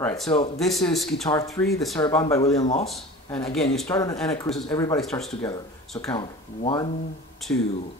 All right, so this is Guitar 3, the Sarabande by William Lawes. And again, you start on an anacrusis, everybody starts together. So count one, two.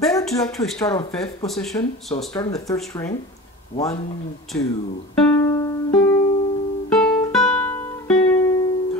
Better to actually start on fifth position. So start on the third string. One, two.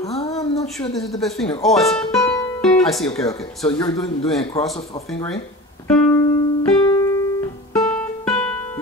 I'm not sure this is the best finger. Oh, I see. I see. Okay, okay. So you're doing doing a cross of, of fingering.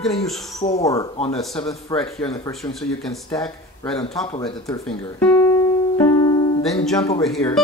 Going to use 4 on the 7th fret here on the first string so you can stack right on top of it the third finger. Then jump over here.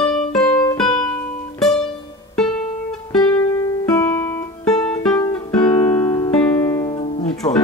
Neutral.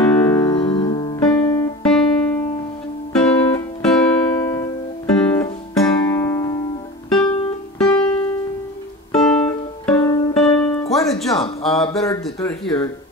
Quite a jump. Uh, better, better here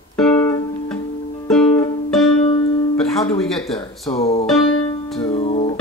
how do we get there? So, to...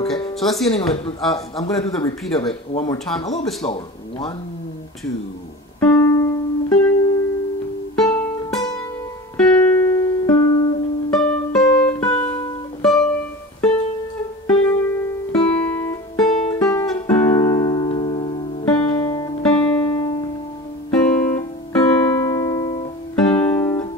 Okay, so that's the ending of it. Uh, I'm going to do the repeat of it one more time, a little bit slower. One, two...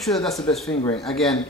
not sure that that's the best fingering. Again,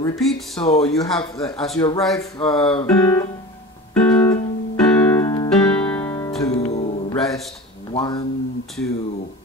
repeat so you have uh, as you arrive uh, to rest one two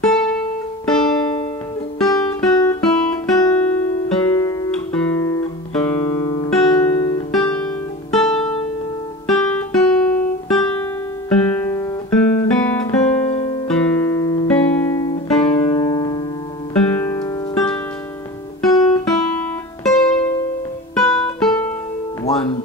one.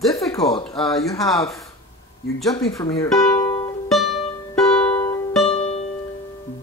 Difficult. Uh, you have, you're jumping from here.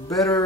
Better,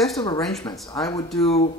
best of arrangements, I would do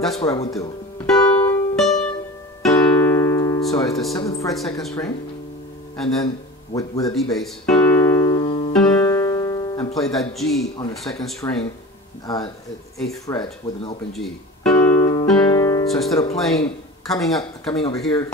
that's what I would do. So it's the 7th fret second string and then with, with a D bass and play that G on the second string uh, 8th fret with an open G. So instead of playing coming up coming over here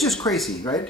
It's just crazy, right?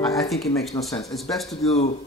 I, I think it makes no sense. It's best to do...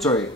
Sorry,